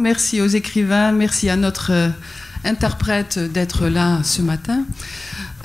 Merci aux écrivains, merci à notre euh, interprète d'être là ce matin.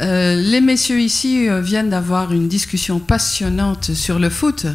Euh, les messieurs ici euh, viennent d'avoir une discussion passionnante sur le foot.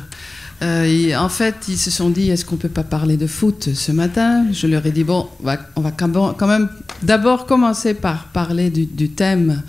en fait, ils se sont dit, est-ce qu'on ne peut pas parler de foot ce matin? Je leur ai dit, bon, on va, quand même d'abord commencer par parler du, thème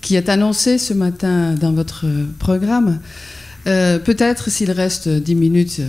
qui est annoncé ce matin dans votre programme. Peut-être s'il reste dix minutes,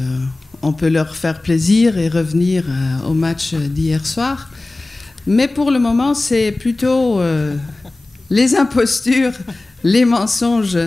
on peut leur faire plaisir et revenir euh, au match d'hier soir. Mais pour le moment, c'est plutôt euh, les impostures, les mensonges,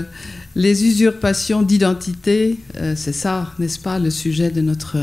les usurpations d'identité. Euh, c'est ça, n'est-ce pas, le sujet de notre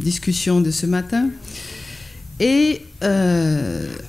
discussion de ce matin. Et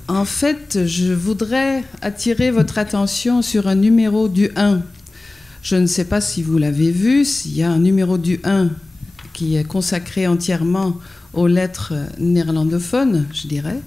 en fait, je voudrais attirer votre attention sur un numéro du 1. Je ne sais pas si vous l'avez vu, s'il y a un numéro du 1 qui est consacré entièrement aux lettres néerlandophones, je dirais.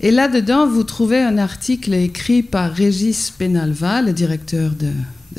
Et là-dedans, vous trouvez un article écrit par Régis Penalva, le directeur de,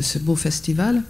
ce beau festival,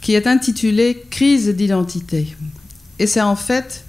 qui est intitulé Crise d'identité. Et c'est en fait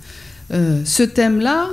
euh, ce thème-là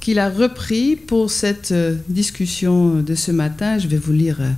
qu'il a repris pour cette euh, discussion de ce matin. Je vais vous lire euh,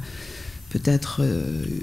peut-être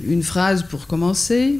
une phrase pour commencer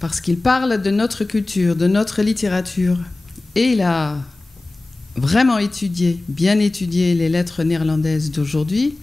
parce qu'il parle de notre culture, de notre littérature. Et il a vraiment étudié, bien étudié les lettres néerlandaises d'aujourd'hui.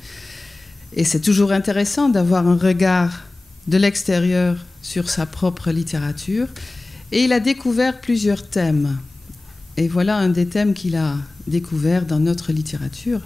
Et c'est toujours intéressant d'avoir un regard de l'extérieur sur sa propre littérature. Et il a découvert plusieurs thèmes. Et voilà un des thèmes qu'il a découvert dans notre littérature.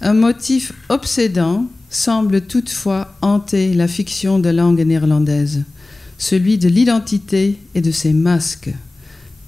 Un motif obsédant semble toutefois hanter la fiction de langue néerlandaise celui de l'identité et de ses masques.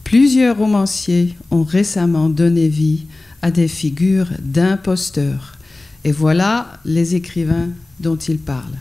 Plusieurs romanciers ont récemment donné vie à des figures d'imposteurs. Et voilà les écrivains dont il parle.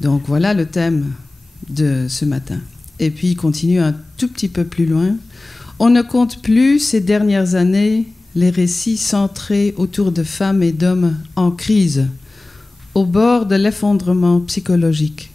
Donc voilà le thème de ce matin. Et puis il continue un tout petit peu plus loin. On ne compte plus ces dernières années les récits centrés autour de femmes et d'hommes en crise, au bord de l'effondrement psychologique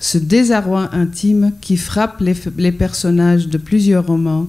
ce désarroi intime qui frappe les, personnages de plusieurs romans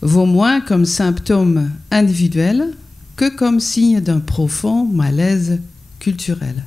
vaut moins comme symptôme individuel que comme signe d'un profond malaise culturel.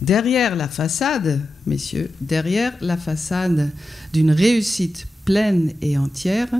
Derrière la façade, messieurs, derrière la façade d'une réussite pleine et entière,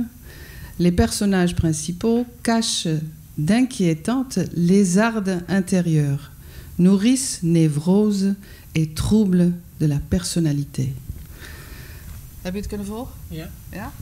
les personnages principaux cachent d'inquiétantes lézardes intérieures, nourrissent névroses et troubles de la personnalité. Heb je het kunnen volgen? Ja.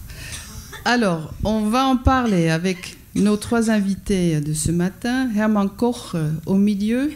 Alors, on va en parler avec nos trois invités de ce matin. Herman Koch euh, au milieu,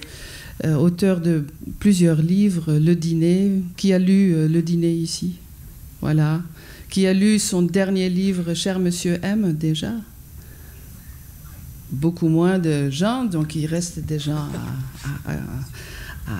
euh, auteur de plusieurs livres, Le Dîner. Qui a lu euh, Le Dîner ici? Voilà. Qui a lu son dernier livre, Cher Monsieur M, déjà? Beaucoup moins de gens, donc il reste des gens à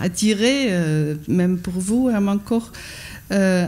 attirer, euh, même pour vous, Herman Koch. Euh,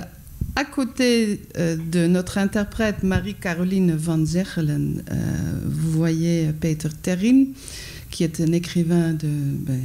à côté euh, de notre interprète Marie-Caroline Van Zechelen, vous voyez Peter Terrin, qui est un écrivain de. Ben,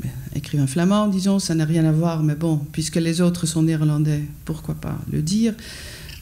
ben, écrivain flamand, disons, ça n'a rien à voir, mais bon, puisque les autres sont néerlandais, pourquoi pas le dire.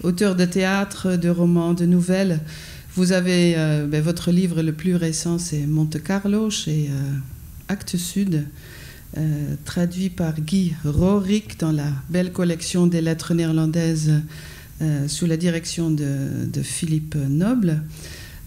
Auteur de théâtre, de romans, de nouvelles. Vous avez ben, votre livre le plus récent, c'est Monte Carlo chez Actes Sud. Euh, traduit par Guy Rorik dans la belle collection des lettres néerlandaises euh, sous la direction de, Philippe Noble.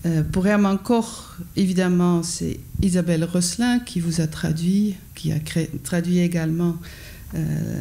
Euh, pour Hermann Koch, évidemment, c'est Isabelle Rosselin qui vous a traduit, qui a traduit également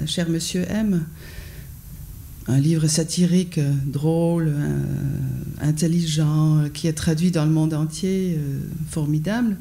Cher Monsieur M, un livre satirique, drôle, intelligent, qui est traduit dans le monde entier, formidable.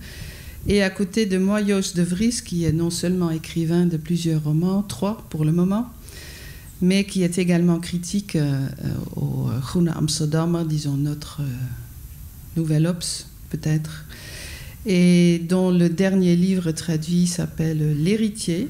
Et à côté de moi, Jos de Vries, qui est non seulement écrivain de plusieurs romans, trois pour le moment, mais qui est également critique euh, au Groene Amsterdammer, disons notre euh, Nouvel Ops, peut-être, et dont le dernier livre traduit s'appelle L'héritier,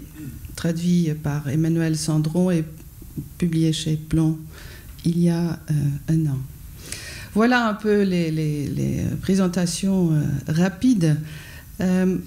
traduit par Emmanuel Sandron et publié chez Plomb il y a euh, un an. Voilà un peu les, les présentations rapides. Euh,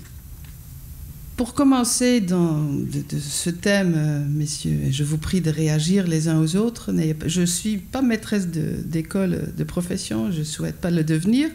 pour commencer dans de, ce thème, euh, messieurs, je vous prie de réagir les uns aux autres. Je ne suis pas maîtresse d'école de, profession, je ne souhaite pas le devenir.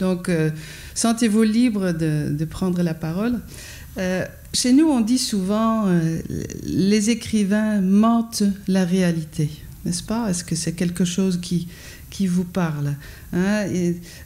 Donc, euh, sentez-vous libre de, prendre la parole. Euh, chez nous, on dit souvent les écrivains mentent la réalité, n'est-ce pas? Est-ce que c'est quelque chose qui, qui vous parle hein?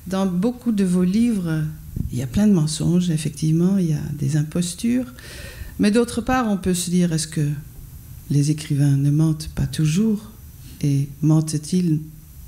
Dans beaucoup de vos livres, il y a plein de mensonges, effectivement, il y a des impostures. Mais d'autre part, on peut se dire, est-ce que les écrivains ne mentent pas toujours? Et mentent-ils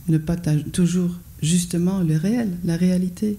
ne pas toujours justement le réel, la réalité?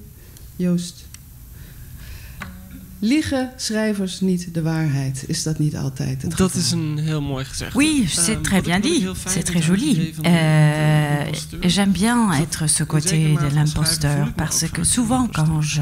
Liegen schrijvers niet de waarheid? Is dat niet altijd het Dat is een heel mooi gezegd. Oui, c'est très bien dit. C'est très joli. Euh, J'aime bien être ce côté de l'imposteur parce que souvent quand je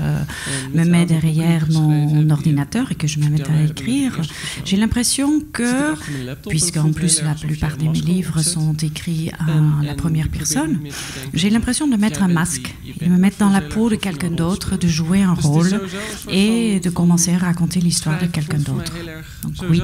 me mets derrière mon ordinateur et que je me mets à écrire, j'ai l'impression que, puisqu'en plus la plupart de mes livres sont écrits à la première personne, j'ai l'impression de mettre un masque, de me mettre dans la peau de quelqu'un d'autre, de jouer un rôle et de commencer à raconter l'histoire de quelqu'un d'autre. Donc oui,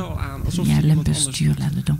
il y a l'imposture là-dedans.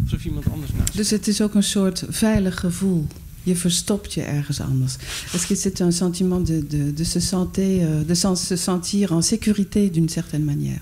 Dus het is ook een soort veilig gevoel je verstopt je ergens anders. Est-ce que c'est un sentiment de, de, de, se sentir, euh, de se sentir en sécurité d'une certaine manière?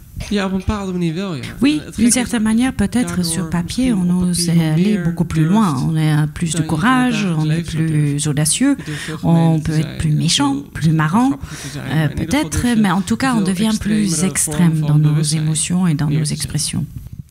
Oui, d'une certaine manière, peut-être sur papier, on ose aller beaucoup plus loin. On a plus de courage, on est plus audacieux, on peut être plus méchant, plus marrant, euh, peut-être, mais en tout cas, on devient plus extrême dans nos émotions et dans nos expressions.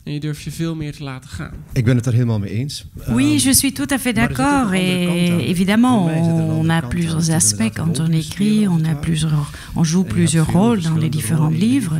En je durft je veel meer te laten gaan. Ik ben het er helemaal mee eens. Oui, je suis tout à fait d'accord. Et évidemment, on a plusieurs aspects quand on écrit. On, a plusieurs, on joue plusieurs rôles dans les différents livres.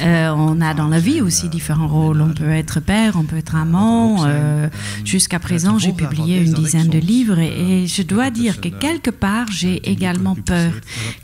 Euh, on a dans la vie aussi différents rôles. On peut être père, on peut être amant. Euh, Jusqu'à présent, j'ai publié une dizaine de livres. Et, je dois dire que quelque part, j'ai également peur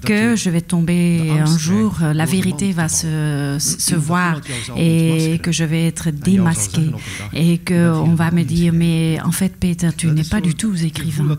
que je vais tomber un jour, la vérité va se, se voir et que je vais être démasqué. Et qu'on va me dire, mais en fait, Peter, tu n'es pas du tout écrivain.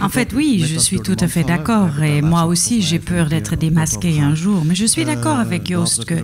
En fait, oui, je suis tout à fait d'accord. Et moi aussi, j'ai peur d'être démasqué un jour. Mais je suis d'accord avec Joost que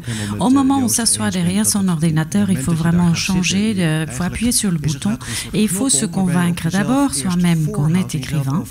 au moment où on s'assoit derrière son ordinateur, il faut vraiment changer, il faut appuyer sur le bouton et il faut se convaincre d'abord soi-même qu'on est écrivain.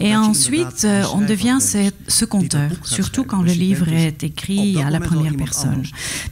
Et ensuite, on devient ce compteur, surtout quand le livre est écrit à la première personne.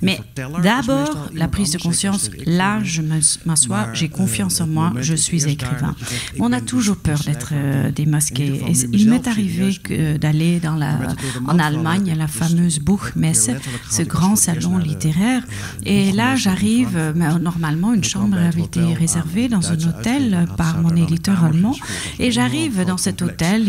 Mais d'abord, la prise de conscience, là, je m'assois, j'ai confiance en moi, je suis écrivain. On a toujours peur d'être démasqué. il m'est arrivé d'aller dans la, en Allemagne à la fameuse Buchmesse, ce grand salon littéraire. Et là, j'arrive, normalement, une chambre avait été réservée dans un hôtel par mon éditeur allemand. Et j'arrive dans cet hôtel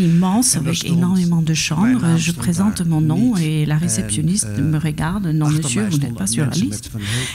immense avec énormément de chambres. Je présente mon nom et la réceptionniste me regarde. Non, monsieur, vous n'êtes pas sur la liste.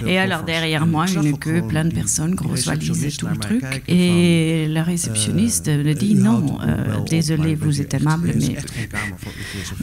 Et alors, derrière moi, une queue, plein de personnes, grosse valise et tout le truc. Et la réceptionniste me dit non, euh, désolé, vous êtes aimable, mais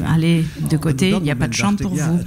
allez de côté, il n'y a pas de chambre pour vous.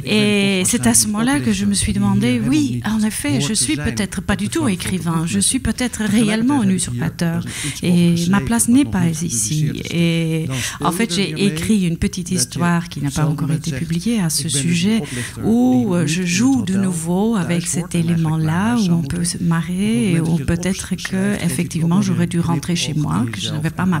Et c'est à ce moment-là que je me suis demandé, oui, en effet, je suis peut-être pas du tout écrivain, je suis peut-être réellement un usurpateur, et ma place n'est pas ici. Et en fait, j'ai écrit une petite histoire qui n'a pas encore été publiée à ce sujet, où je joue de nouveau avec cet élément-là, où on peut se marrer, et où peut-être que effectivement j'aurais dû rentrer chez moi, que je n'avais pas ma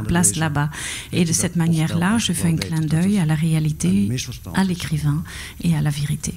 place là-bas. Et de cette manière-là, je fais un clin d'œil à la réalité, à l'écrivain et à la vérité.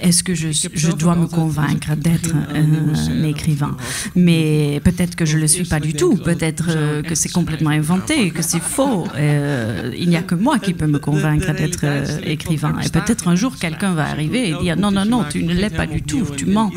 Est-ce que je, je, dois me convaincre d'être un, écrivain Mais peut-être que je ne le suis pas du tout. Peut-être euh, que c'est complètement inventé, que c'est faux. Euh, il n'y a que moi qui peux me convaincre d'être euh, écrivain. Et peut-être un jour, quelqu'un va arriver et dire non, non, non, tu ne l'es pas du tout, tu mens.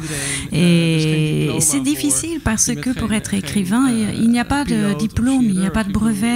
Et c'est difficile parce que pour être écrivain, il n'y a pas de diplôme, il n'y a pas de brevet.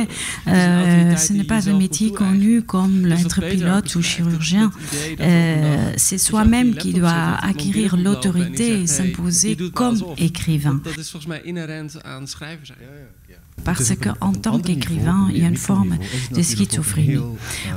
Euh, ce n'est pas un métier connu comme être pilote ou chirurgien. Euh, c'est soi-même qui doit acquérir l'autorité et s'imposer comme écrivain. Parce qu'en tant qu'écrivain, il y a une forme de schizophrénie.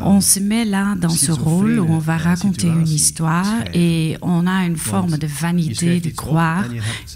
On se met là dans ce rôle où on va raconter une histoire et on a une forme de vanité de croire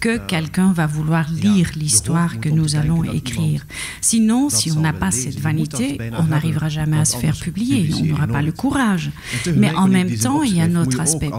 que quelqu'un va vouloir lire l'histoire que nous allons écrire. Sinon, si on n'a pas cette vanité, on n'arrivera jamais à se faire publier, on n'aura pas le courage. Mais en même temps, il y a notre aspect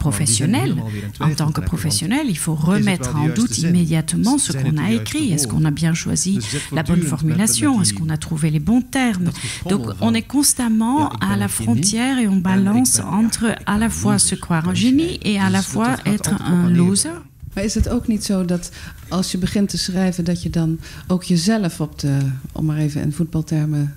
professionnel. En tant que professionnel, il faut remettre en doute immédiatement ce qu'on a écrit. Est-ce qu'on a bien choisi la bonne formulation Est-ce qu'on a trouvé les bons termes Donc on est constamment à la frontière et on balance entre à la fois se croire un génie et à la fois être un loser. Maar is het ook niet zo dat als je begint te schrijven, dat je dan ook jezelf op de, om maar even in voetbaltermen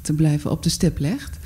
te blijven, op de stip legt?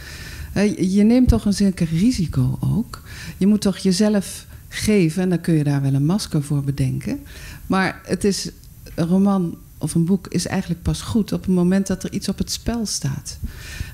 Je neemt toch een zeker risico ook. Je moet toch jezelf geven, en dan kun je daar wel een masker voor bedenken. Maar het is een roman of een boek is pas goed op moment dat er iets op het spel.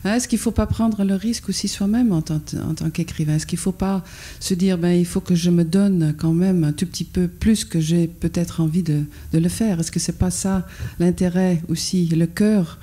Est-ce qu'il faut pas prendre le risque aussi soi-même en tant, en tant qu'écrivain? Est-ce qu'il faut pas se dire ben il faut que je me donne quand même un tout petit peu plus que j'ai peut-être envie de, de le faire? Est-ce que c'est pas ça l'intérêt aussi, le cœur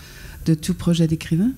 de tout projet d'écrivain?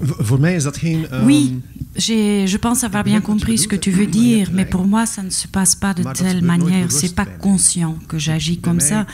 Voor mij is dat geen. Um, oui, je pense avoir bien compris ce que tu veux dire, mais pour moi, ça ne se passe pas de telle manière. C'est pas conscient que j'agis comme ça.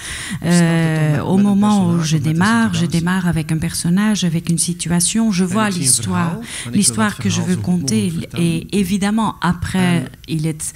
Euh, au moment où je démarre, je démarre avec un personnage, avec une situation. Je vois l'histoire, l'histoire que je veux conter. Et évidemment, après, il est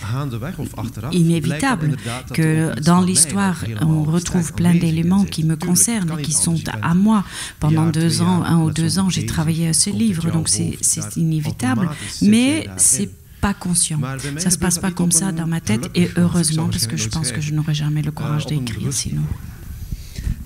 inévitable que dans l'histoire, on retrouve plein d'éléments qui me concernent, qui sont à moi. Pendant deux ans, un ou deux ans, j'ai travaillé à ce livre, donc c'est inévitable mais c'est pas conscient. Ça se passe pas comme ça dans ma tête et heureusement parce que je pense que je n'aurais jamais le courage d'écrire sinon.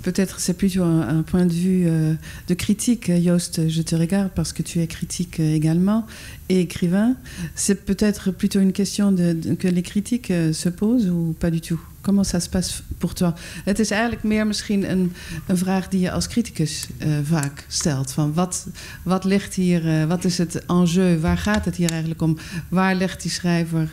Peut-être c'est plutôt un, point de vue euh, de critique, Joost, je te regarde parce que tu es critique également et écrivain. C'est peut-être plutôt une question de, que les critiques euh, se posent ou pas du tout? Comment ça se passe pour toi? Het is eigenlijk meer misschien een, een vraag die je als criticus uh, vaak stelt. Van wat, wat ligt hier, uh, wat is het enjeu? Waar gaat het hier eigenlijk om? Waar legt die schrijver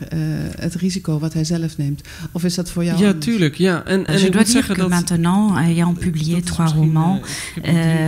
uh, het risico wat hij zelf neemt? Of is dat voor jou Ja, anders? tuurlijk. Ja. En, en je dois dire que maintenant, ayant publié trois romans,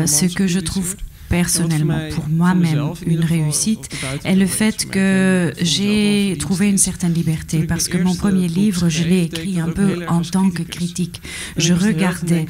ce que je trouve personnellement, pour moi-même, une réussite est le fait que j'ai trouvé une certaine liberté. Parce que mon premier livre, je l'ai écrit un peu en tant que critique. Je regardais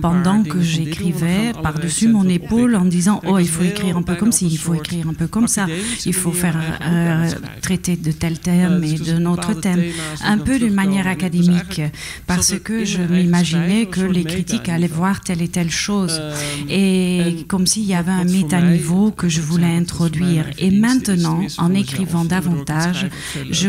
pendant que j'écrivais par-dessus mon épaule en disant Oh, il faut écrire un peu comme ci, il faut écrire un peu comme ça, il faut faire euh, traiter de tel thème et d'un autre thème, un peu d'une manière académique parce que je m'imaginais que les critiques allaient voir telle et telle chose et comme si y avait un méta-niveau que je voulais introduire. Et maintenant, en écrivant davantage, je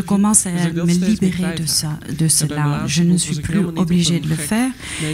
commence à me libérer de, ça, de cela. Je ne suis plus obligée de le faire.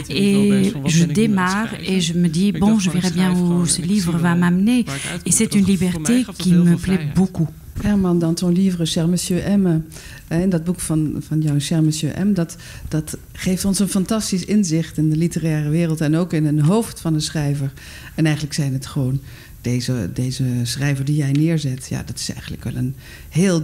Et je démarre et je me dis, bon, je verrai bien où ce livre va m'amener. Et c'est une liberté qui me plaît beaucoup. Herman, dans ton livre Cher Monsieur M, in dat boek van, van jou, Cher Monsieur M, dat, dat geeft ons een fantastisch inzicht in de literaire wereld en ook in een hoofd van de schrijver. En eigenlijk zijn het gewoon deze, deze schrijver die jij neerzet, ja, dat is eigenlijk wel een heel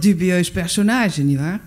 dubieus personage, nietwaar?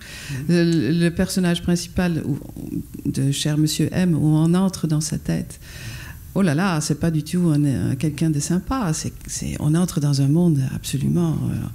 Le, le personnage principal de Cher Monsieur M, où on entre dans sa tête. Oh là là, c'est pas du tout quelqu'un de sympa. On entre dans un monde absolument euh,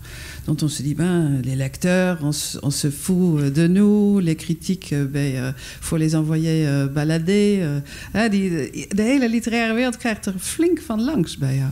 dont on se dit, ben, les lecteurs, on, se fout de nous, les critiques, euh, ben, faut les envoyer balader. Uh, die, de hele literaire wereld krijgt er flink van langs bij jou.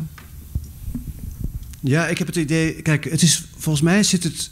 Ja, ik heb het idee, kijk, het is, volgens mij zit het.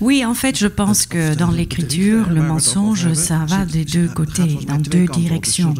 Oui, en fait, je pense que dans l'écriture, le mensonge, ça va des deux côtés, dans deux directions.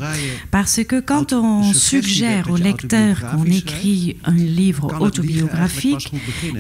Parce que quand on suggère au lecteur qu'on écrit un livre autobiographique,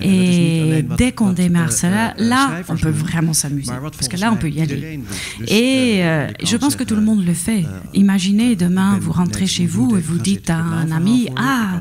et dès qu'on démarre cela, là, on peut vraiment s'amuser. Parce que là, on peut y aller. Et euh, je pense que tout le monde le fait. Imaginez, demain, vous rentrez chez vous et vous dites à un ami, ah,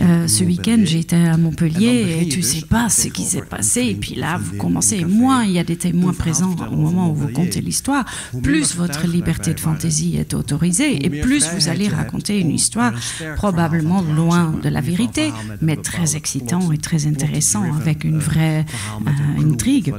euh, ce week-end, j'étais à Montpellier et tu sais pas ce qui s'est passé. Et puis là, vous commencez moins il y a des témoins présents au moment où vous contez l'histoire, plus votre liberté de fantaisie est autorisée et plus vous allez raconter une histoire probablement loin de la vérité, mais très excitant et très intéressant avec une vraie euh, intrigue.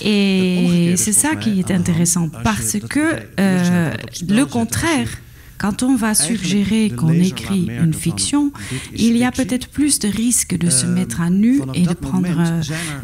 Et c'est ça qui est intéressant parce que euh, le contraire quand on va suggérer qu'on écrit une fiction, il y a peut-être plus de risques de se mettre à nu et de prendre,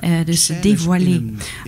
euh, de se dévoiler.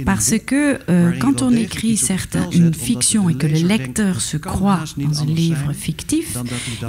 Parce que euh, quand on écrit certes une fiction et que le lecteur se croit dans un livre fictif,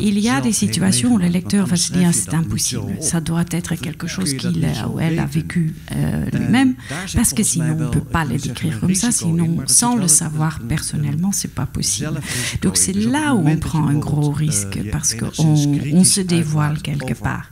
il y a des situations où le lecteur va se dire c'est impossible, ça doit être quelque chose qu'il ou elle a vécu euh, lui-même, parce que sinon on ne peut pas le décrire comme ça, sinon sans le savoir personnellement, c'est pas possible. Donc c'est là où on prend un gros risque parce qu'on on se dévoile quelque part.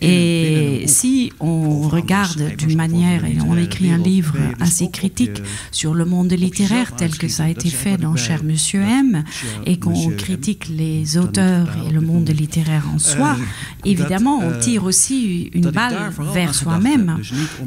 Et si on regarde d'une manière et on écrit un livre assez critique sur le monde littéraire tel que ça a été fait dans Cher Monsieur M et qu'on critique les auteurs et le monde littéraire en soi, évidemment on tire aussi une balle vers soi-même.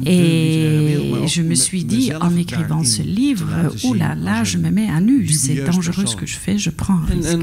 Et je me suis dit en écrivant ce livre, oula, là je me mets à nu, c'est dangereux ce que je fais, je prends un risque.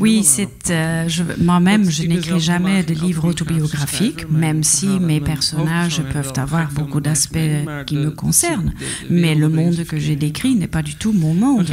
Oui, c'est euh, moi-même, je n'écris jamais de livres autobiographiques, même si mes personnages peuvent avoir beaucoup d'aspects qui me concernent. Mais le monde que j'ai décrit n'est pas du tout mon monde.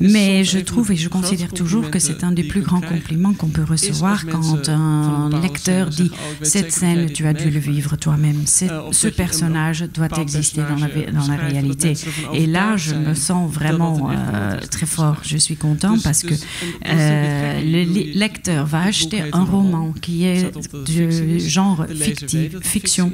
Mais je trouve et je considère toujours que c'est un des plus grands compliments qu'on peut recevoir quand un lecteur dit cette scène, tu as dû le vivre toi-même. Ce personnage doit exister dans la, dans la réalité. Et là, je me sens vraiment euh, très fort. Je suis content parce que euh, le lecteur va acheter un roman qui est du genre fictif, fiction,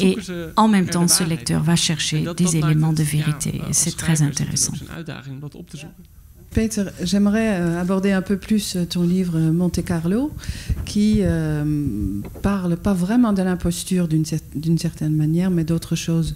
et en même temps, ce lecteur va chercher des éléments de vérité. C'est très intéressant. Peter, j'aimerais euh, aborder un peu plus ton livre Monte Carlo, qui euh, parle pas vraiment de l'imposture d'une certaine manière, mais d'autres choses.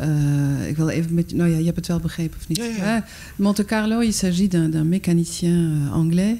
Uh, ik wil even met. Nou ja, je hebt het wel begrepen of niet? Ja, ja. Monte Carlo, il s'agit d'un mécanicien euh, anglais.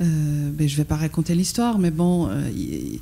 Euh, ben, je ne vais pas raconter l'histoire, mais bon, euh, il,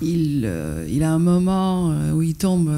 il, euh, il, a un moment où il tombe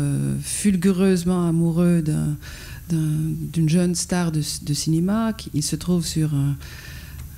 fulgureusement amoureux d'une jeune star de, de, cinéma. Il se trouve sur un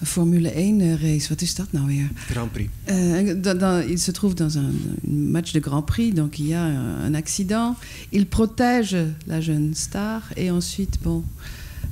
Formule 1 race. Wat is dat nou weer? Grand Prix. Euh, dans, dans, il se trouve dans un, un, match de Grand Prix, donc il y a un, un, accident. Il protège la jeune star et ensuite, bon,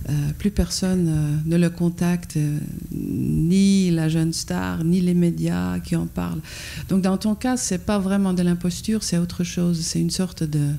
euh, plus personne euh, ne le contacte, euh, ni la jeune star, ni les médias qui en parlent. Donc dans ton cas, c'est pas vraiment de l'imposture, c'est autre chose. C'est une sorte de.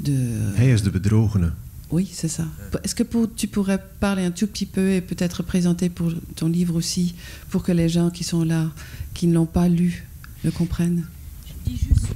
de Hij is de bedrogene. Oui, c'est ça. Est-ce que pour, tu pourrais parler un tout petit peu et peut-être présenter pour ton livre aussi, pour que les gens qui sont là, qui ne l'ont pas lu, le comprennent? Je dis juste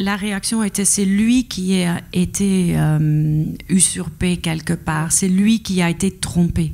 la réaction était c'est lui qui a été euh, usurpé quelque part, c'est lui qui a été trompé.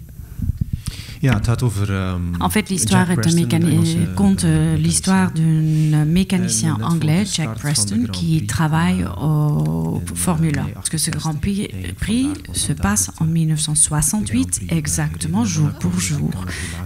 Ja, het gaat over. Um, en fait, l'histoire est un mécanicien, compte euh, l'histoire d'un mécanicien anglais, Jack Preston, qui travaille au Formule 1. Parce que ce Grand Prix, prix se passe en 1968, exactement jour pour jour,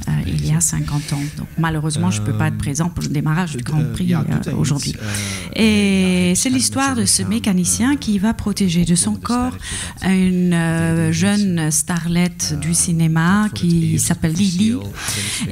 euh, il y a 50 ans. Donc malheureusement, je ne peux pas être présent pour le démarrage du Grand Prix euh, aujourd'hui. Et c'est l'histoire de ce mécanicien qui va protéger de son corps une euh, jeune starlette du cinéma qui s'appelle Lily.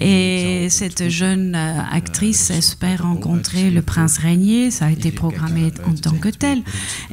Et cette jeune euh, actrice espère rencontrer le prince régnier. Ça a été programmé en tant que tel.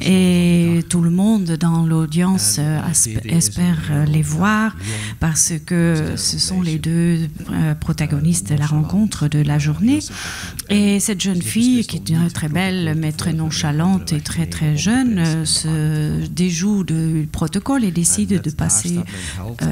Et tout le monde dans l'audience euh, espère euh, les voir parce que ce sont les deux protagonistes de la rencontre de la journée. Et cette jeune fille, qui est très belle, mais très nonchalante et très très jeune, se déjoue du protocole et décide de passer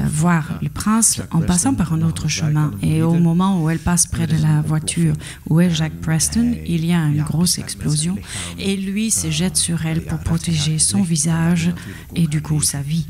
voir le prince en passant par un autre chemin. Et au moment où elle passe près de la voiture où est Jack Preston, il y a une grosse explosion et lui se jette sur elle pour protéger son visage et du coup sa vie.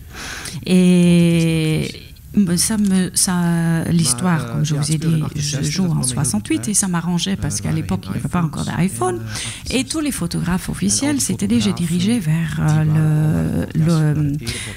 Et ça me, ça, l'histoire, comme je vous ai dit, je joue en 68 et ça m'arrangeait parce qu'à l'époque, il n'y avait pas encore d'iPhone. Et tous les photographes officiels s'étaient déjà dirigés vers euh, le, le,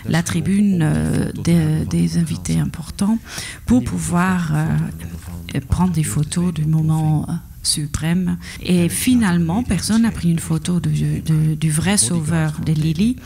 la tribune euh, des, des, invités importants pour pouvoir euh, prendre des photos du moment suprême. Et finalement, personne n'a pris une photo du vrai sauveur de Lily.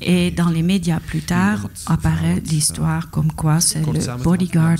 Et dans les médias plus tard apparaît l'histoire comme quoi c'est le bodyguard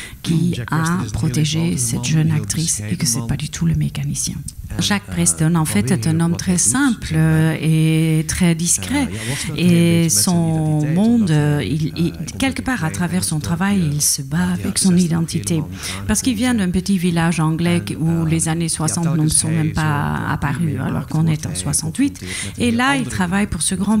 qui a protégé cette jeune actrice et que c'est pas du tout le mécanicien. Jacques Preston, en fait, est un homme très simple et très discret. Et son monde, il, quelque part à travers son travail, il se bat avec son identité. Parce qu'il vient d'un petit village anglais où les années 60 ne sont même pas apparues, alors qu'on est en 68. Et là, il travaille pour ce grand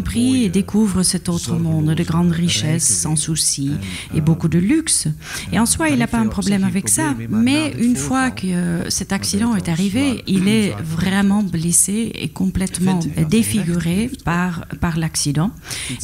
prix et découvre cet autre monde de grandes richesses, sans souci et beaucoup de luxe. Et en soi, il n'a pas un problème avec ça. Mais une fois que cet accident est arrivé, il est vraiment blessé et complètement défiguré par, par l'accident.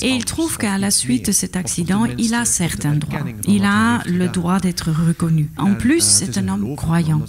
Et il trouve qu'à la suite de cet accident, il a certains droits. Il a le droit d'être reconnu. En plus, c'est un homme croyant.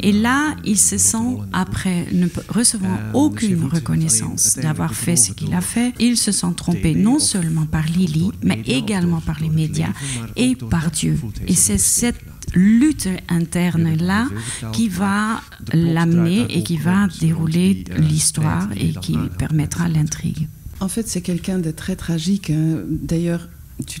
Et là, il se sent, après ne recevant aucune reconnaissance d'avoir fait ce qu'il a fait, il se sent trompé non seulement par Lily, mais également par les médias et par Dieu. Et c'est cette lutte interne-là qui va l'amener et qui va dérouler l'histoire et qui permettra l'intrigue. En fait, c'est quelqu'un de très tragique. Hein. D'ailleurs, tu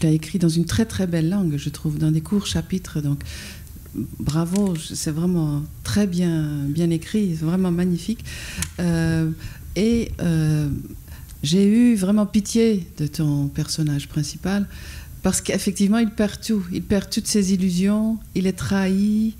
l'as écrit dans une très très belle langue, je trouve, dans des courts chapitres. Donc, bravo, c'est vraiment très bien, bien écrit, vraiment magnifique. Euh, et euh, j'ai eu vraiment pitié de ton personnage principal parce qu'effectivement, il perd tout. Il perd toutes ses illusions, il est trahi.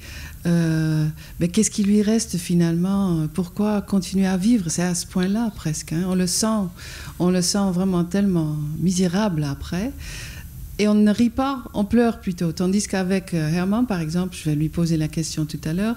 Euh, mais qu'est-ce qui lui reste finalement? Pourquoi continuer à vivre? C'est à ce point-là presque. Hein. On le sent, on le sent vraiment tellement misérable après. Et on ne rit pas, on pleure plutôt. Tandis qu'avec euh, Herman, par exemple, je vais lui poser la question tout à l'heure,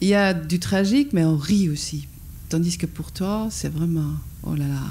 il y a du tragique, mais on rit aussi. Tandis que pour toi, c'est vraiment, oh là là,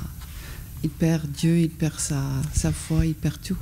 il perd Dieu, il perd sa, sa foi, il perd tout.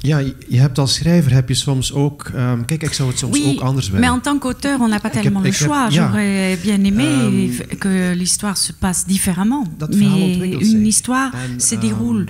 Ja, je hebt als schrijver heb je soms ook. Um, kijk, ik zou het soms oui, ook anders willen. Mais en tant qu'auteur, on n'a pas tellement le choix. J'aurais bien aimé um, que l'histoire se passe différemment. Mais une histoire se déroule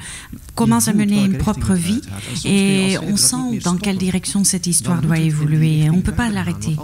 commence à mener une propre vie et on sent dans quelle direction cette histoire doit évoluer. On ne peut pas l'arrêter.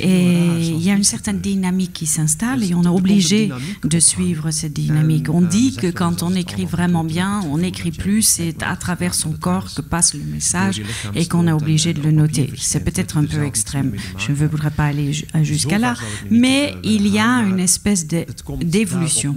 Et il y a une certaine dynamique qui s'installe et on est obligé de suivre cette dynamique. On dit que quand on écrit vraiment bien, on écrit plus, c'est à travers son corps que passe le message et qu'on est obligé de le noter. C'est peut-être un peu extrême. Je ne voudrais pas aller jusqu'à là, mais il y a une espèce d'évolution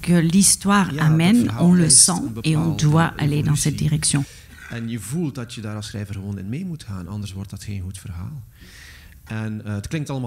que l'histoire amène, on le sent et on doit aller dans cette direction. En je voelt dat je daar als schrijver gewoon in mee moet gaan, anders wordt dat geen goed verhaal.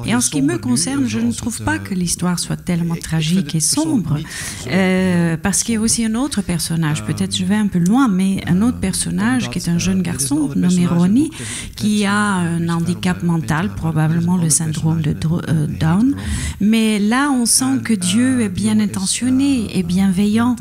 Et en ce qui me concerne, je ne trouve pas que l'histoire soit tellement tragique et sombre, euh, parce qu'il y a aussi un autre personnage, peut-être je vais un peu loin, mais un autre personnage qui est un jeune garçon nommé Ronnie, qui a un handicap mental, probablement le syndrome de euh, Down. Mais là, on sent que Dieu est bien intentionné et bienveillant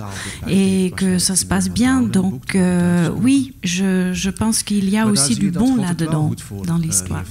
et que ça se passe bien. Donc euh, oui, je, je pense qu'il y a aussi du bon là-dedans, dans l'histoire.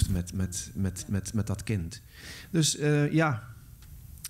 Met, met, dat kind. Dus uh, ja,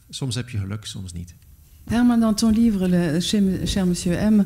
soms heb je geluk, soms niet. Herman, dans ton livre, le, cher, Monsieur M,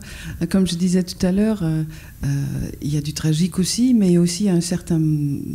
comme je disais tout à l'heure, euh, euh, il y a du tragique aussi, mais aussi un certain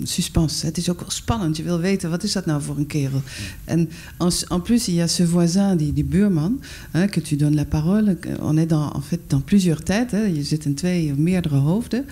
suspense. Het is ook spannend, je wil weten, wat is dat nou voor een kerel? En en, en plus, il y a ce voisin, die, die buurman, hein, que tu donnes la parole. On est dans, en fait dans plusieurs têtes, hein, je zit in twee of meerdere hoofden.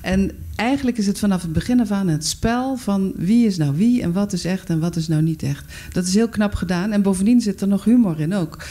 En eigenlijk is het vanaf het begin af aan het spel van wie is nou wie en wat is echt en wat is nou niet echt. Dat is heel knap gedaan en bovendien zit er nog humor in ook.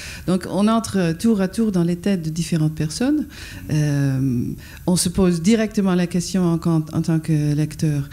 Donc on entre tour à tour dans les têtes de différentes personnes. Euh, on se pose directement la question en, tant que lecteur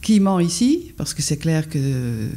qui ment ici, parce que c'est clair que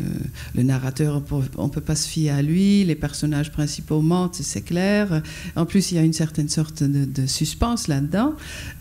le narrateur, on ne peut pas se fier à lui, les personnages principaux mentent, c'est clair. En plus, il y a une certaine sorte de, de suspense là-dedans.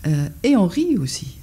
Euh, et on rit aussi.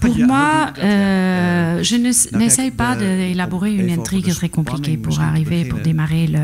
Pour moi, euh, je n'essaye pas d'élaborer une intrigue très compliquée pour arriver, pour démarrer le,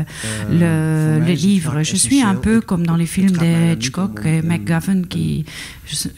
le, le, livre. Je suis un peu comme dans les films de Hitchcock et McGovern qui,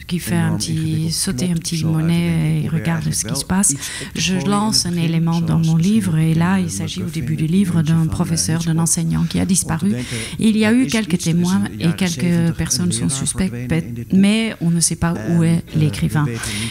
qui fait un petit, sauter un petit monnaie et regarde ce qui se passe. Je lance un élément dans mon livre et là, il s'agit au début du livre d'un professeur, d'un enseignant qui a disparu. Il y a eu quelques témoins et quelques personnes sont suspectes, mais on ne sait pas où est l'écrivain.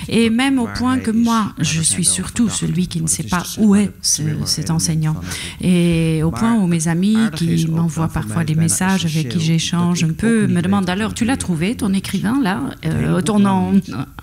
Et même au point que moi, je suis surtout celui qui ne sait pas où est cet enseignant. Et au point où mes amis qui m'envoient parfois des messages avec qui j'échange un peu me demandent alors, tu l'as trouvé, ton écrivain, là, euh, ton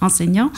enseignant?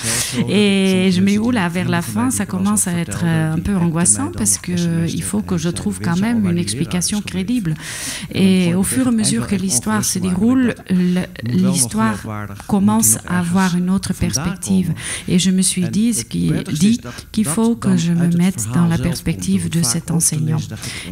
Et je me dis, là, vers la fin, ça commence à être euh, un peu angoissant parce qu'il faut que je trouve quand même une explication crédible. Et au fur et à mesure que l'histoire se déroule, l'histoire commence à avoir une autre perspective. Et je me suis dit, dit qu'il faut que je me mette dans la perspective de cet enseignant.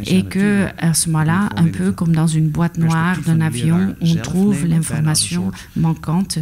Et que, à ce moment-là, un peu comme dans une boîte noire d'un avion, on trouve l'information manquante.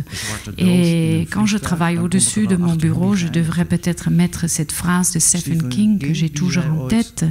Et quand je travaille au-dessus de mon bureau, je devrais peut-être mettre cette phrase de Stephen King que j'ai toujours en tête.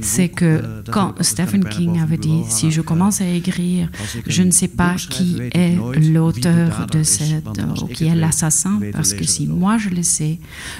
C'est que quand Stephen King avait dit, si je commence à écrire, je ne sais pas qui est l'auteur de cette, ou qui est l'assassin, parce que si moi je le sais,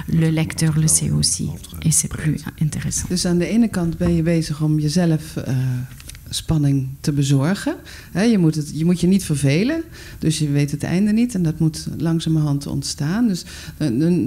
le lecteur le sait aussi. Et c'est plus intéressant. Dus aan de ene kant ben je bezig om jezelf uh, spanning te bezorgen. je, moet het, je moet je niet vervelen, dus je weet het einde niet en dat moet langzamerhand ontstaan. Dus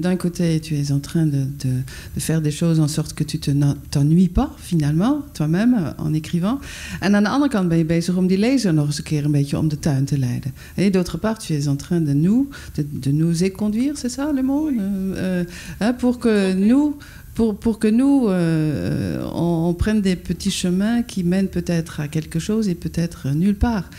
d'un côté, tu es en train de, de, de, faire des choses en sorte que tu te t'ennuies pas finalement, toi-même, euh, en écrivant. En aan de andere kant ben je bezig om die lezer nog eens een keer een beetje om de tuin te leiden. Et d'autre part, tu es en train de nous, de, de nous éconduire, c'est ça le mot euh, euh, Pour que nous pour, que nous, euh, on, prenne des petits chemins qui mènent peut-être à quelque chose et peut-être nulle part.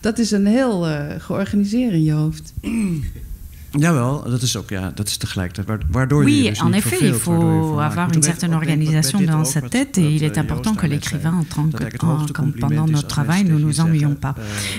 Dat is een heel uh, georganiseerd in je hoofd. Jawel, dat is ook, ja, dat is tegelijkertijd waardoor oui, dus en effet, il faut avoir une certaine organisation dans sa tête et il est important que l'écrivain, en tant que, en, comme pendant notre travail, nous nous ennuyons pas.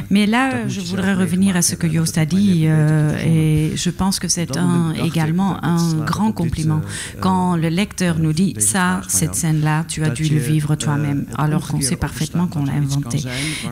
Mais là, je voudrais revenir à ce que Joost a dit euh, et je pense que c'est un, également un grand compliment quand le lecteur nous dit ça, cette scène-là, tu as dû le vivre toi-même, alors qu'on sait parfaitement qu'on l'a inventé.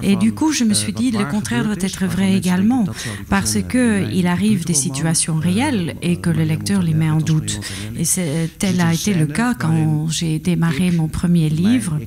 Et du coup, je me suis dit, le contraire doit être vrai également, parce que il arrive des situations réelles et que le lecteur les met en doute. Et tel a été le cas quand j'ai démarré mon premier livre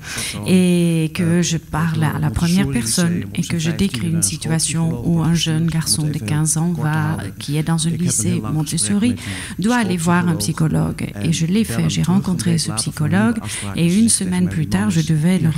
et que je parle à la première personne et que je décris une situation où un jeune garçon de 15 ans qui est dans un lycée Montessori doit aller voir un psychologue. Et je l'ai fait, j'ai rencontré ce psychologue et une semaine plus tard, je devais le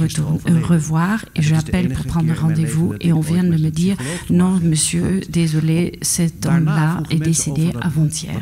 revoir et j'appelle pour prendre rendez-vous et on vient de me dire non, monsieur, désolé, cet homme-là est décédé décédé avant-hier.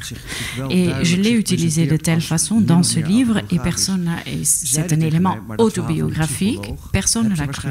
Et je l'ai utilisé de telle façon dans ce livre et personne n'a. C'est un élément autobiographique, personne ne l'a cru.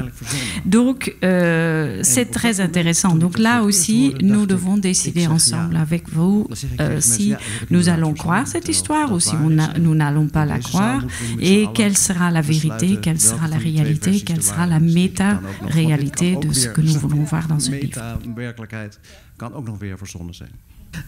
Donc, euh, c'est très intéressant. Donc là aussi, nous devons décider ensemble avec vous euh, si nous allons croire cette histoire ou si nous n'allons pas la croire. et quelle sera la vérité, quelle sera la réalité, quelle sera la méta-réalité de ce que nous voulons voir dans ce livre.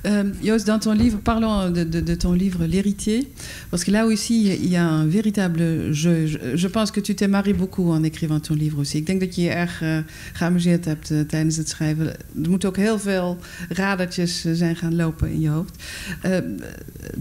Euh, Joost, dans ton livre, parlons de, de, de ton livre L'héritier, parce que là aussi, il y a un véritable jeu. Je, je pense que tu t'es marié beaucoup en écrivant ton livre aussi. Ik denk dat je je erg uh, geamuseerd hebt uh, tijdens het schrijven. Er moeten ook heel veel radertjes uh, zijn gaan lopen in je hoofd.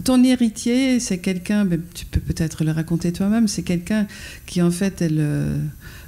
ton héritier, c'est quelqu'un, tu peux peut-être le raconter toi-même, c'est quelqu'un qui en fait est le,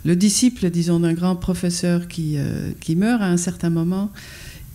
le disciple, disons, d'un grand professeur qui, qui meurt à un certain moment.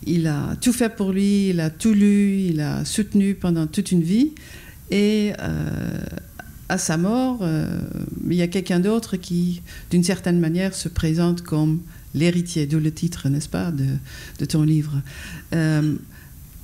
Il a tout fait pour lui, il a tout lu, il a soutenu pendant toute une vie. Et euh, à sa mort, euh, il y a quelqu'un d'autre qui, d'une certaine manière, se présente comme l'héritier, d'où le titre, n'est-ce pas, de, de, ton livre. Euh,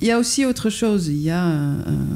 il y a aussi autre chose. Il y a un, un,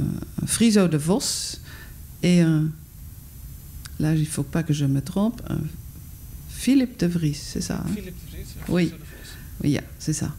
un friso de Vos et un. Là, il ne faut pas que je me trompe. Un Philippe de Vries, c'est ça hein? Philippe de Vries, Oui, oui, c'est ça.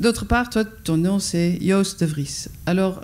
D'autre part, toi, ton nom, c'est Joost de Vries. Alors,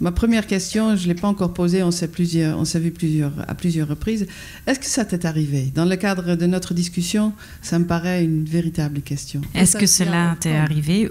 ma première question, je ne l'ai pas encore posée, on s'est, plusieurs, on s'est vu plusieurs, à plusieurs reprises. Est-ce que ça t'est arrivé? Dans le cadre de notre discussion, ça me paraît une véritable question. Est-ce que cela t'est arrivé?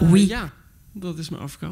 Oui. Yeah.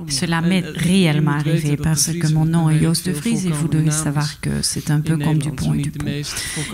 Cela m'est réellement arrivé parce que mon nom est Joost de Vries et vous devez savoir que c'est un peu comme du pont et du pont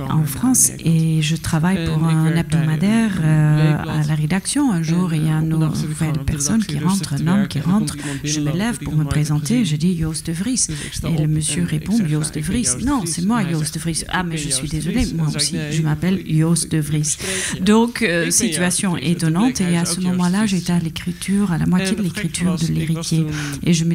en France. Et je travaille pour un hebdomadaire euh, à la rédaction. Un jour, il y a une nouvelle personne qui rentre, un homme qui rentre. Je me lève pour me présenter. Je dis Joost de Vries. Et le monsieur répond Joost de Vries. Non, c'est moi, Joost de Vries. Ah, mais je suis désolé, moi aussi, je m'appelle Joost de Vries. Donc, euh, situation étonnante. Et à ce moment-là, j'étais à l'écriture, à la moitié de l'écriture de l'héritier. Et je me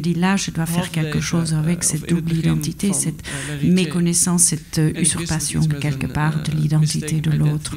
dis là, je dois faire quelque chose avec cette double identité, cette méconnaissance, cette usurpation quelque part de l'identité de l'autre.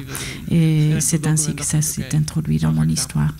Et c'est ainsi que ça s'est introduit dans mon histoire.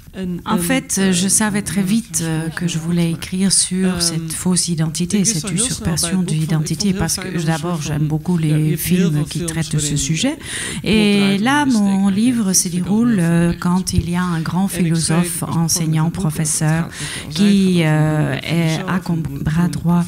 En fait, je savais très vite que je voulais écrire sur cette fausse identité, cette usurpation de l'identité, parce que d'abord, j'aime beaucoup les films qui traitent de ce sujet. Et là, mon livre se déroule quand il y a un grand philosophe, enseignant, professeur, qui euh, est à bras droit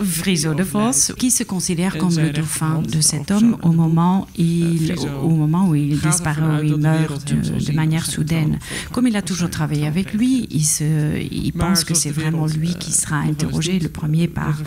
Friso de Vos, qui se considère comme le dauphin de cet homme au moment, il, au moment où il disparaît, où il meurt de, de manière soudaine. Comme il a toujours travaillé avec lui, il, se, il pense que c'est vraiment lui qui sera interrogé le premier par,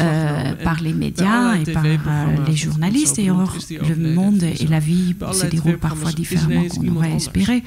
euh, par les médias et par euh, les journalistes. Et or, le monde et la vie se déroulent parfois différemment. qu'on aurait espéré.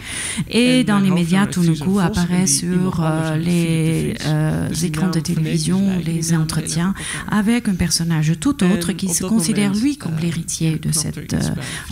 Et dans les médias, tout d'un coup, apparaît sur euh, les euh, écrans de télévision les entretiens avec un personnage tout autre qui se considère lui comme l'héritier de cet euh,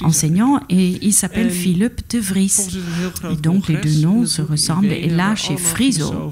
enseignant. Et il s'appelle Philippe de Vries. Et donc les deux noms se et là, chez Friso,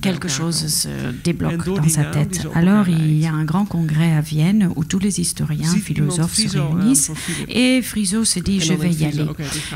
quelque chose se débloque dans sa tête. Alors il y a un grand congrès à Vienne où tous les historiens, philosophes se réunissent et Friso se dit je vais y aller.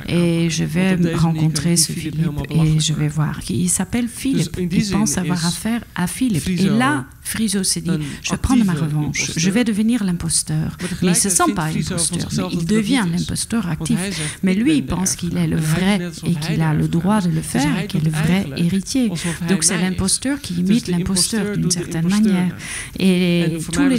Et je vais rencontrer ce Philippe et je vais voir. Il s'appelle Philippe. Il pense avoir affaire à Philippe. Et là, Friso s'est dit, je vais prendre ma revanche, je vais devenir l'imposteur. Mais il ne se sent pas imposteur, mais il devient l'imposteur actif. Mais lui, il pense qu'il est le vrai et qu'il a le droit de le faire et qu'il est le vrai héritier. Donc c'est l'imposteur qui imite l'imposteur d'une certaine manière. Et tous les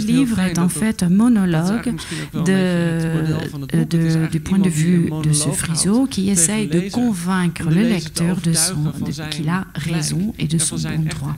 livres est en fait un monologue de, de, du point de vue de ce Friso qui essaye de convaincre le lecteur de son, qu'il a raison et de son bon droit.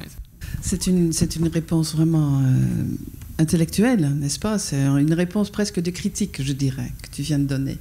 C'est une, une réponse vraiment euh, intellectuelle, n'est-ce pas? C'est une réponse presque de critique, je dirais, que tu viens de donner.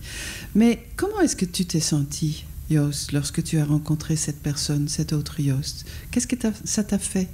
Mais comment est-ce que tu t'es senti, Yost, lorsque tu as rencontré cette personne, cet autre Yost Qu'est-ce que ça t'a fait?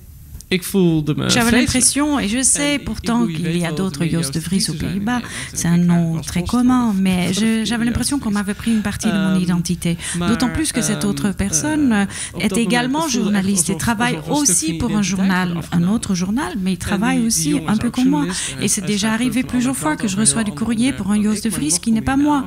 J'avais l'impression, et je sais pourtant qu'il y a d'autres Jos de Vries aux Pays-Bas, c'est un nom très commun, mais j'avais l'impression qu'on m'avait pris une partie de mon identité. D'autant plus que cette autre personne est également journaliste et travaille aussi pour un journal, un autre journal, mais il travaille aussi un peu comme moi. Et c'est déjà arrivé plusieurs fois que je reçois du courrier pour un Jos de Vries qui n'est pas moi.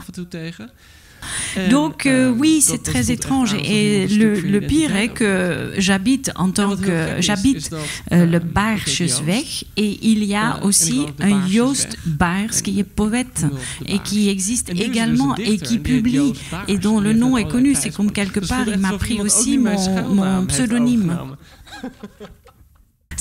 Donc euh, oui, c'est très étrange. Et le, pire est que j'habite en tant que j'habite euh, le Baersjesweg et il y a aussi un Joost Baers qui est poète et qui existe également et qui publie et dont le nom est connu. C'est comme quelque part il m'a pris aussi mon, mon pseudonyme.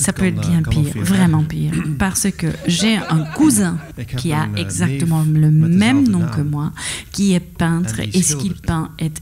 Ça peut être bien pire, vraiment pire, parce que j'ai un cousin qui a exactement le même nom que moi, qui est peintre, et ce qu'il peint est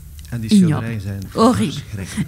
ignoble, horrible.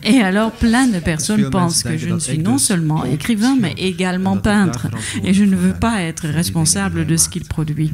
Et alors plein de personnes pensent que je ne suis non seulement écrivain, mais également peintre. Et je ne veux pas être responsable de ce qu'il produit.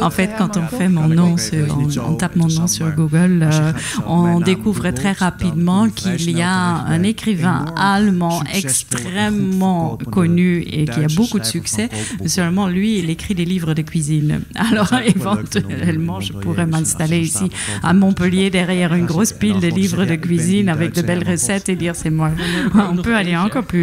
En fait, quand on fait mon nom, sur, on, tape mon nom sur Google, euh, on découvre très rapidement qu'il y a un écrivain allemand extrêmement connu et qui a beaucoup de succès. Seulement, lui, il écrit des livres de cuisine. Alors, éventuellement, je pourrais m'installer ici à Montpellier derrière une grosse pile de livres de cuisine avec de belles recettes et dire c'est moi. On peut aller encore plus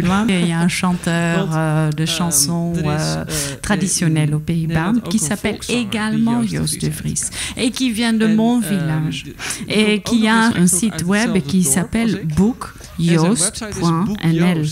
loin. Il y a un chanteur euh, de chansons euh, traditionnelles aux Pays-Bas qui s'appelle également Joost de Vries et qui vient de mon village et qui a un site web qui s'appelle bookjoost.nl.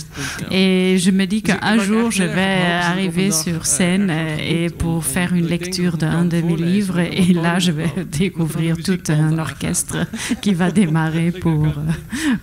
Et je me dis qu'un jour je vais arriver sur scène et pour faire une lecture d'un de mes livres et là je vais découvrir tout un orchestre qui va démarrer pour, euh,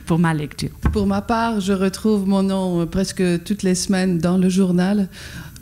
pour ma lecture. Pour ma part, je retrouve mon nom euh, presque toutes les semaines dans le journal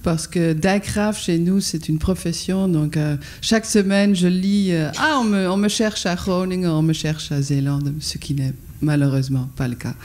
parce que dijkgraaf chez nous, c'est une profession. Donc, euh, chaque semaine, je lis Ah, on me, on me, cherche à Groningen, on me cherche à Zéland, ce qui n'est malheureusement pas le cas.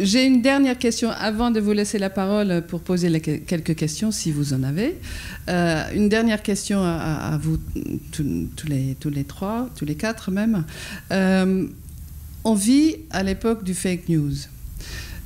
J'ai une dernière question avant de vous laisser la parole pour poser quelques questions, si vous en avez. une dernière question à, vous, tous, les, trois, tous les quatre même. on vit à l'époque du fake news.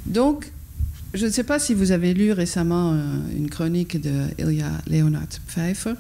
Donc, je ne sais pas si vous avez lu récemment euh, une chronique de Ilya Leonard Pfeiffer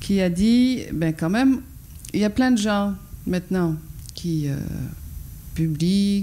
qui a dit, ben quand même, il y a plein de gens maintenant qui euh,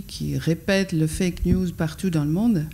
qui répètent le fake news partout dans le monde.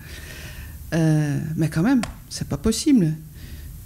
Euh, mais quand même, c'est pas possible.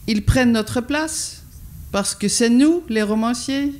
Ils prennent notre place parce que c'est nous, les romanciers,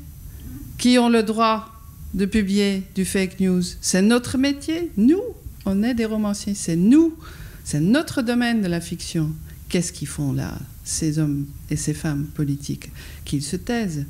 qui ont le droit de publier du fake news. C'est notre métier. Nous, on est des romanciers. C'est nous. C'est notre domaine de la fiction. Qu'est-ce qu'ils font là, ces hommes et ces femmes politiques? Qu'ils se taisent.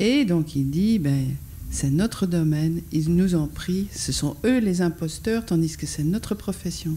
Et donc il dit, ben, c'est notre domaine, ils nous ont pris, ce sont eux les imposteurs, tandis que c'est notre profession.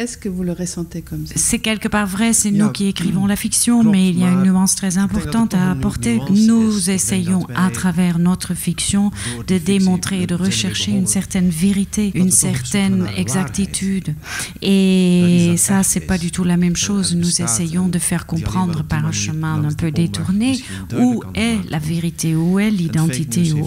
Est-ce que vous le ressentez comme ça? C'est quelque part vrai, c'est nous qui écrivons la fiction, mais il y a une nuance très importante à apporter. Nous essayons à travers notre fiction de démontrer et de rechercher une certaine vérité, une certaine exactitude. Et ça, c'est pas du tout la même chose. Nous essayons de faire comprendre par un chemin un peu détourné où est la vérité, où est l'identité ou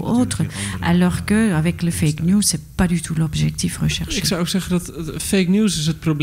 autre, alors que avec le fake news, c'est pas du tout l'objectif recherché. Ik zou ook zeggen dat fake news is het probleem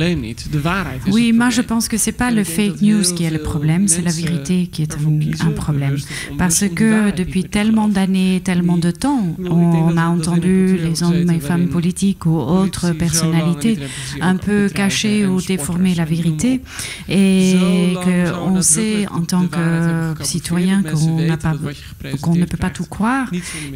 oui, moi je pense que c'est pas le fake news qui est le problème, c'est la vérité qui est un, problème. Parce que depuis tellement d'années, tellement de temps, on a entendu les hommes et femmes politiques ou autres personnalités un peu cacher ou déformer la vérité et qu'on sait en tant que citoyen qu'on ne peut pas tout croire,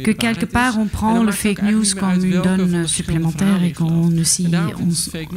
que quelque part on prend le fake news comme une donne supplémentaire et qu'on ne s'y,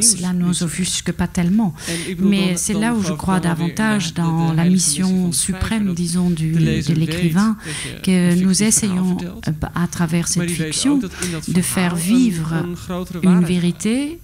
cela nous que pas tellement. Mais c'est là où je crois davantage dans la mission suprême, disons, du, de l'écrivain, que nous essayons, à travers cette fiction, de faire vivre une vérité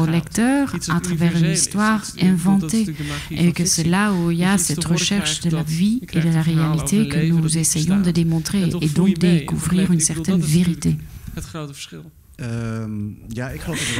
au lecteur à travers une histoire inventée. Et que c'est là où il y a cette recherche de la vie et de la réalité que nous essayons de démontrer et donc découvrir une certaine vérité. Euh,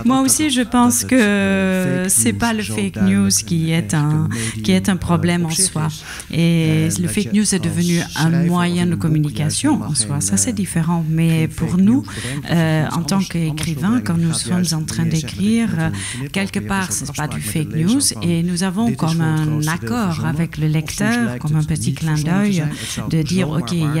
Moi aussi, je pense que c'est pas le fake news qui est un qui est un problème en soi. Et le fake news est devenu un moyen de communication en soi. Ça, c'est différent. Mais pour nous, euh, en tant qu'écrivains, quand nous sommes en train d'écrire, quelque part, c'est pas du fake news. Et nous avons comme un accord avec le lecteur, comme un petit clin d'œil, de dire ok, il y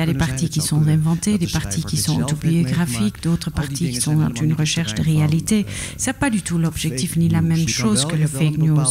a des parties qui sont inventées, des parties qui sont autobiographiques, d'autres parties qui sont une recherche de réalité. C'est pas du tout l'objectif ni la même chose que le fake news.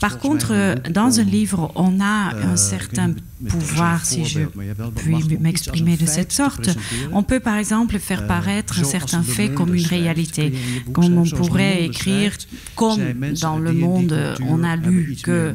Par contre, dans un livre, on a un certain pouvoir, si je puis m'exprimer de cette sorte. On peut par exemple faire paraître un certain fait comme une réalité, comme on pourrait écrire, comme dans le monde, on a lu que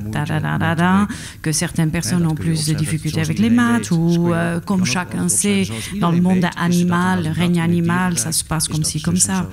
que certaines personnes ont plus de difficultés avec les maths, ou comme chacun sait, dans le monde animal, le règne animal, ça se passe comme ci, comme ça.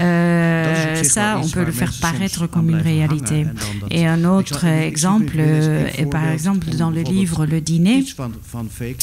Euh, ça, on peut le faire paraître comme une réalité. Et un autre exemple est par exemple dans le livre Le Dîner,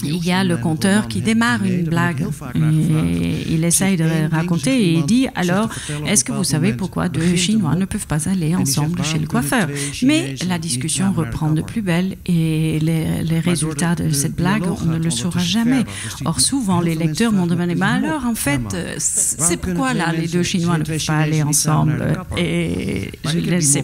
il y a le conteur qui démarre une blague. Et il essaye de raconter et il dit alors, est-ce que vous savez pourquoi deux Chinois ne peuvent pas aller ensemble chez le coiffeur? Mais la discussion reprend de plus belle et les, les résultats de cette blague, on ne le saura jamais. Or, souvent, les lecteurs m'ont demandé, mais alors, en fait, c'est pourquoi là, les deux Chinois ne peuvent pas aller ensemble Et je ne le sais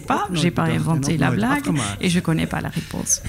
pas, je n'ai pas inventé la blague et je ne connais pas la réponse.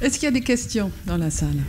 Est-ce qu'il y a des questions dans la salle?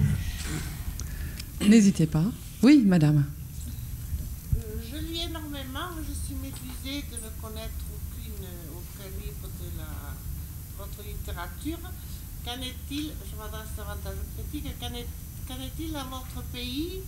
N'hésitez pas. Oui, madame. Je lis énormément, je suis médusée de ne connaître aucune, aucun livre de la, votre littérature. Qu'en est-il, je m'adresse davantage aux critiques, qu'en est-il dans votre pays?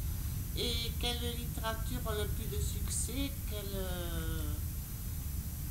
Et quelle littérature a le plus de succès quelle,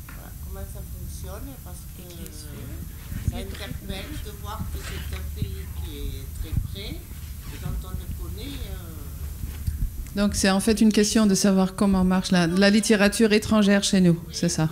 voilà, Comment ça fonctionne Parce que ça interpelle de voir que c'est un pays qui est très près et dont on ne connaît. Euh... Donc c'est en fait une question de savoir comment marche la, la littérature étrangère chez nous, c'est ça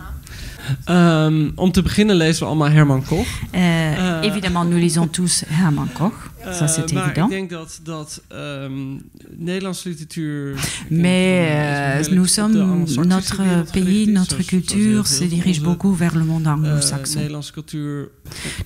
Um, om te beginnen lezen we allemaal Herman Koch. Uh, uh, évidemment, nous lisons tous Herman Koch. Ça, c'est évident. ik denk dat, dat um, Nederlandse literatuur... Mais nous sommes, notre pays, notre culture se dirige beaucoup vers le monde anglo-saxon.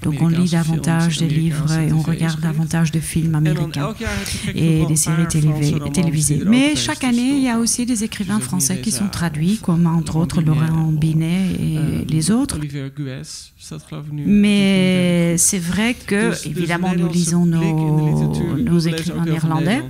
Donc on lit davantage des livres et on regarde davantage de films américains et des séries télévisées. Mais chaque année, il y a aussi des écrivains français qui sont traduits, comme entre autres Laurent Binet et les autres. Mais c'est vrai que, évidemment, nous lisons nos, nos écrivains néerlandais.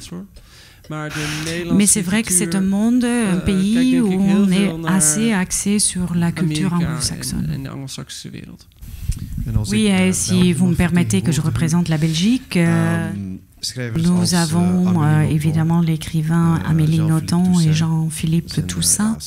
Mais c'est vrai que c'est un monde, un pays où on est assez axé sur la culture anglo-saxonne. Oui, et si vous me permettez que je représente la Belgique, euh, nous avons euh, évidemment l'écrivain Amélie Nothomb et Jean-Philippe Toussaint,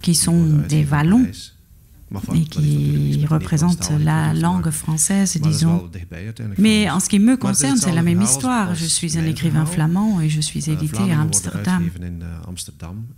qui sont des Wallons et qui représente la langue française, disons. Mais en ce qui me concerne, c'est la même histoire. Je suis un écrivain flamand et je suis édité à Amsterdam.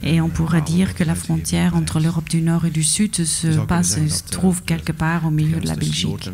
Et on pourrait dire que la frontière entre l'Europe du Nord et du Sud se passe, se trouve quelque part au milieu de la Belgique.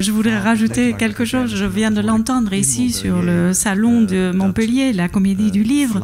Je voudrais rajouter quelque chose. Je viens de l'entendre ici sur le salon de Montpellier, la comédie du livre.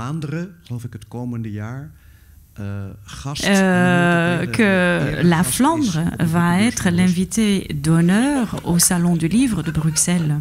Euh, que la Flandre va être l'invité d'honneur au Salon du Livre de Bruxelles.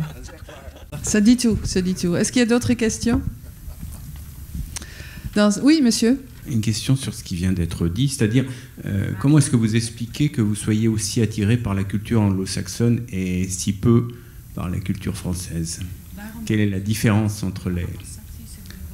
Ça dit tout, ça dit tout. Est-ce qu'il y a d'autres questions? Oui, monsieur une question sur ce qui vient d'être dit, c'est-à-dire euh, comment est-ce que vous expliquez que vous soyez aussi attiré par la culture anglo-saxonne et si peu par la culture française? Quelle est la différence entre les,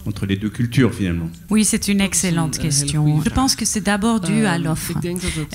entre les deux cultures finalement? Oui, c'est une excellente question. Je pense que c'est d'abord dû à l'offre.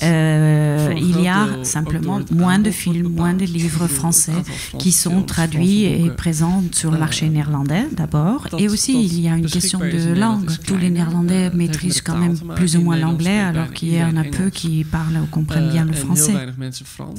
Euh, a simplement moins de films, moins de livres français qui sont traduits et présents sur le marché néerlandais d'abord. Et aussi, il y a une question de langue. Tous les Néerlandais maîtrisent quand même plus ou moins l'anglais, alors qu'il y en a peu qui parlent ou comprennent bien le français.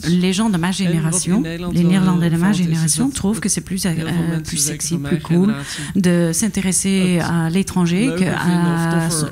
Les gens de ma génération, les Néerlandais de ma génération, trouvent que c'est plus, euh, plus sexy, plus cool de s'intéresser à l'étranger qu'à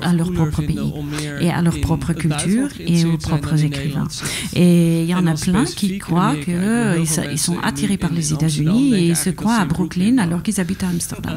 à leur propre pays et à leur propre culture et aux propres écrivains. Et il y en a plein qui croient qu'ils sont attirés par les États-Unis et ils se croient à Brooklyn alors qu'ils habitent à Amsterdam.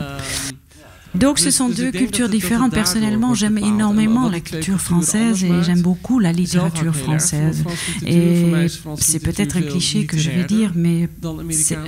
Donc ce sont deux cultures différentes. Personnellement, j'aime énormément la culture française et j'aime beaucoup la littérature française. Et c'est peut-être un cliché que je vais dire, mais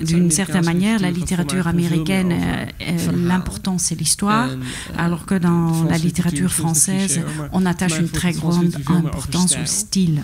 d'une certaine manière, la littérature américaine, euh, euh, l'important c'est l'histoire, alors que dans la littérature française, on attache une très grande importance au style.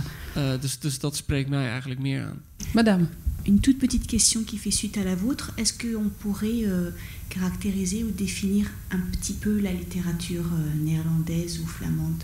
Madame. Une toute petite question qui fait suite à la vôtre. Est-ce qu'on pourrait euh, caractériser ou définir un petit peu la littérature euh, néerlandaise ou flamande?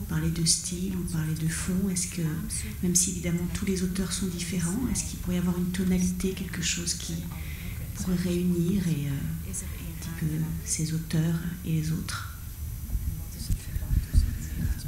On parlait de style, on parlait de fond. Est-ce que, même si évidemment tous les auteurs sont différents, est-ce qu'il pourrait y avoir une tonalité, quelque chose qui pourrait réunir et, euh, un petit peu ces auteurs et les autres?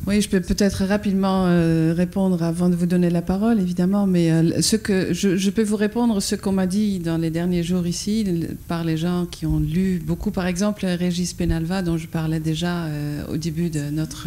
Oui, je peux peut-être rapidement euh, répondre avant de vous donner la parole, évidemment, mais euh, ce que je, peux vous répondre ce qu'on m'a dit dans les derniers jours ici par les gens qui ont lu beaucoup, par exemple, Régis Penalva, dont je parlais déjà euh, au début de notre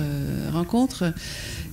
rencontre,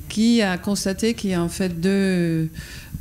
qui a constaté qu'il y a en fait deux,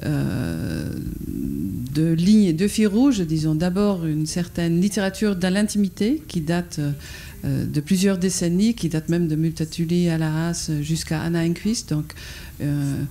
deux lignes, deux fils rouges, disons. D'abord, une certaine littérature de l'intimité qui date de plusieurs décennies, qui datent même de Multatuli à la race jusqu'à Anna Enquist. Donc, euh,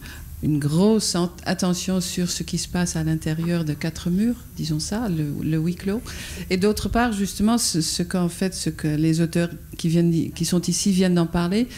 une grosse attention sur ce qui se passe à l'intérieur de quatre murs, disons ça, le, huis clos. Et d'autre part, justement, ce, qu'en fait, ce que les auteurs qui, sont ici viennent d'en parler,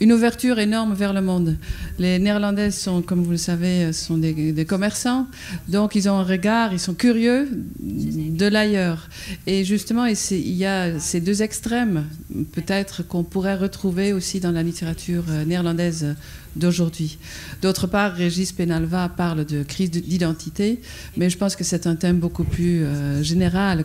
une ouverture énorme vers le monde. Les Néerlandais sont, comme vous le savez, sont des, des commerçants, donc ils ont un regard, ils sont curieux de l'ailleurs. Et justement, il y a ces deux extrêmes, peut-être qu'on pourrait retrouver aussi dans la littérature euh, néerlandaise d'aujourd'hui. D'autre part, Régis Penalva parle de crise d'identité, mais je pense que c'est un thème beaucoup plus euh, général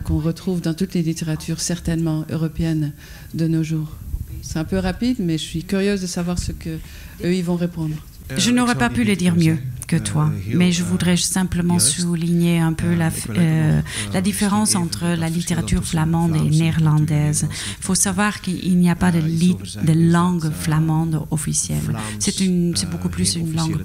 qu'on retrouve dans toutes les littératures certainement européennes de nos jours. C'est un peu rapide, mais je suis curieuse de savoir ce que eux ils vont répondre. Je n'aurais pas pu le dire mieux que toi, mais je voudrais simplement souligner un peu la, euh, la différence entre la littérature flamande et néerlandaise. Il faut savoir qu'il n'y a pas de, de langue flamande officielle. C'est beaucoup plus une langue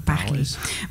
parlée.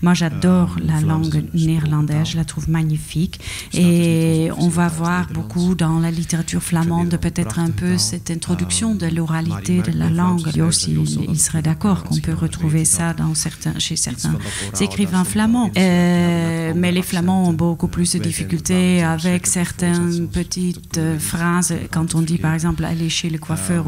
Moi, j'adore la langue néerlandaise, je la trouve magnifique. Et on va voir beaucoup dans la littérature flamande peut-être un peu cette introduction de l'oralité de la langue. aussi, il serait d'accord qu'on peut retrouver ça dans certains, chez certains écrivains écrivains flamands. Euh, mais les Flamands ont beaucoup plus de difficultés avec certaines petites euh, phrases. Quand on dit par exemple aller chez le coiffeur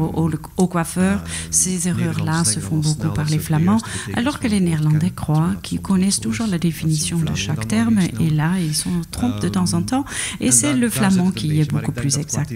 ou au, coiffeur, ces erreurs-là se font beaucoup par les Flamands, alors que les Néerlandais croient qu'ils connaissent toujours la définition de chaque terme et là ils se trompent de temps en temps. Et c'est le flamand qui est beaucoup plus exact.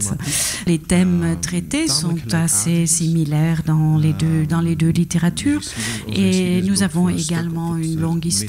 Les thèmes traités sont assez similaires dans les deux, dans les deux littératures et nous avons également une longue histoire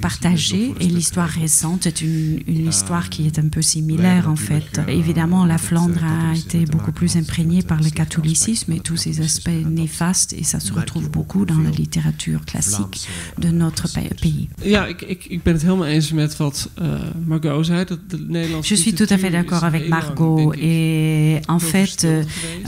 partagée et l'histoire récente est une, une, histoire qui est un peu similaire en fait. Évidemment, la Flandre a été beaucoup plus imprégnée par le catholicisme et tous ces aspects néfastes et ça se retrouve beaucoup dans la littérature classique de notre pays. Ben uh, Nederlandse Je suis tout à fait d'accord avec Margot et en fait, euh,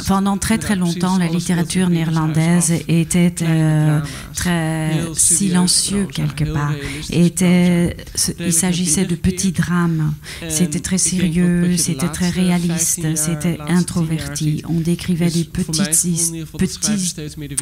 pendant très très longtemps, la littérature néerlandaise était euh, très silencieux quelque part. Était, il s'agissait de petits drames. C'était très sérieux, c'était très réaliste, c'était introverti. On décrivait des petits, petits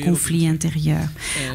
conflits intérieurs.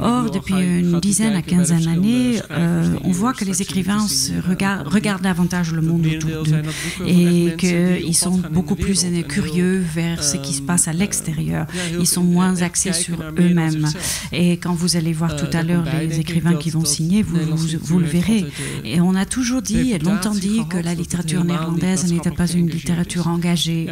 Or, depuis une dizaine à quinzaine d'années, euh, on voit que les écrivains se regardent, regardent davantage le monde autour d'eux et qu'ils sont beaucoup plus curieux vers ce qui se passe à l'extérieur. Ils sont moins axés sur eux-mêmes. Et quand vous allez voir tout à l'heure les écrivains qui vont signer, vous, vous, le verrez. Et on a toujours dit, et longtemps dit, que la littérature néerlandaise n'était pas une littérature engagée.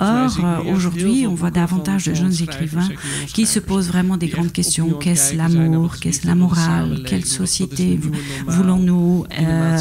Or, aujourd'hui, on voit davantage de jeunes écrivains qui se posent vraiment des grandes questions. Qu'est-ce l'amour? Qu'est-ce la morale Quelle société voulons-nous? euh,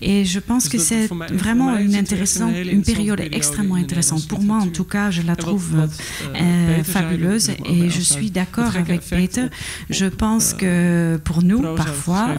Et je pense que c'est vraiment une, intéressante, une période extrêmement intéressante. Pour moi, en tout cas, je la trouve euh, fabuleuse et je suis d'accord avec Peter. Je pense que pour nous, parfois,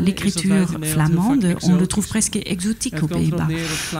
l'écriture flamande, on le trouve presque exotique aux Pays-Bas.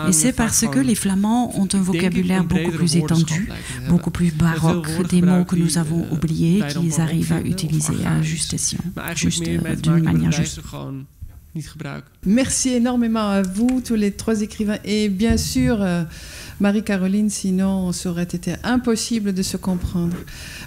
Et c'est parce que les Flamands ont un vocabulaire beaucoup plus étendu, beaucoup plus baroque, des mots que nous avons oubliés, qu'ils arrivent à utiliser à justesse, juste euh, d'une manière juste. Merci énormément à vous, tous les trois écrivains. Et bien sûr, euh, Marie-Caroline, sinon, ça aurait été impossible de se comprendre.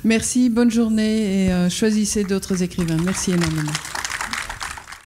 Merci, bonne journée et euh, choisissez d'autres écrivains. Merci énormément.